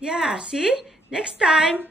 Yeah, see? Next time.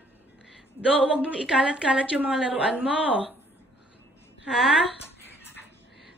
Do, wag mong ikalat-kalat yung mga laruan mo. Ha?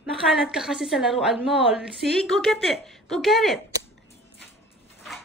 Makalat ka kasi sa laruan mo. See? Go get it. Go get it.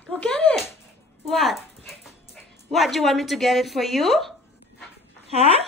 Go get it. What? What? You want me to get it for you? Huh?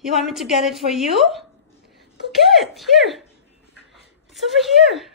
You want me to get it for you? Go get it. Here. It's over here.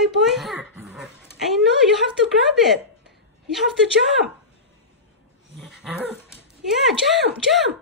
Boy boy. I know, you have to grab it. You have to jump. Yeah, jump, jump.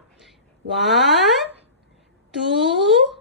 One, two,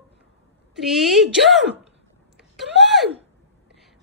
three, jump. Come on.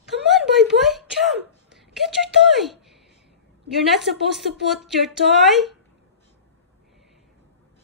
Come on, boiboi. Jump. Get your toy. You're not supposed to put your toy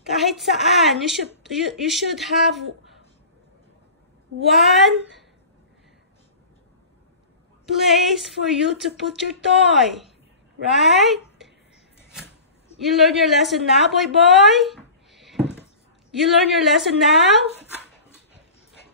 kahit saan. You should you, you should have one for you to put your toy. Right? You learn your lesson now, boiboi? You learn your lesson now?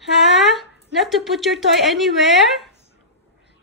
Huh? Not to put your toy anywhere?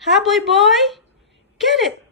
Huh, boiboi? Get it.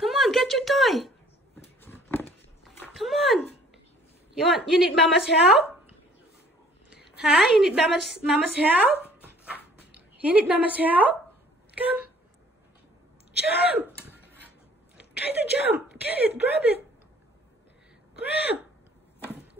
Come on, get your toy. Come on. You want you need mama's help? Huh? You need mama's mama's help? You need mama's help? Come. Jump. Try to jump. Get it. Grab it. Grab.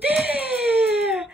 There.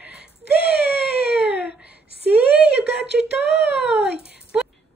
There. See? You got your toy.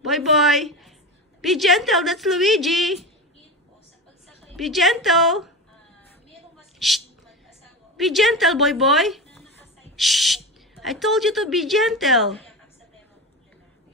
Boy, boy. boy. Be gentle. That's Luigi. Be gentle. Shh. Be gentle, boiboi. Shh. I told you to be gentle.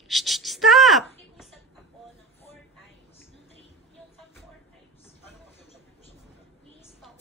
Shh. Stop.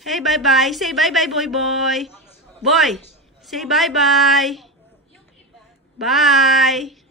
Say bye-bye. Say bye-bye, boy-boy. Boy, say bye-bye. Bye. -bye. bye.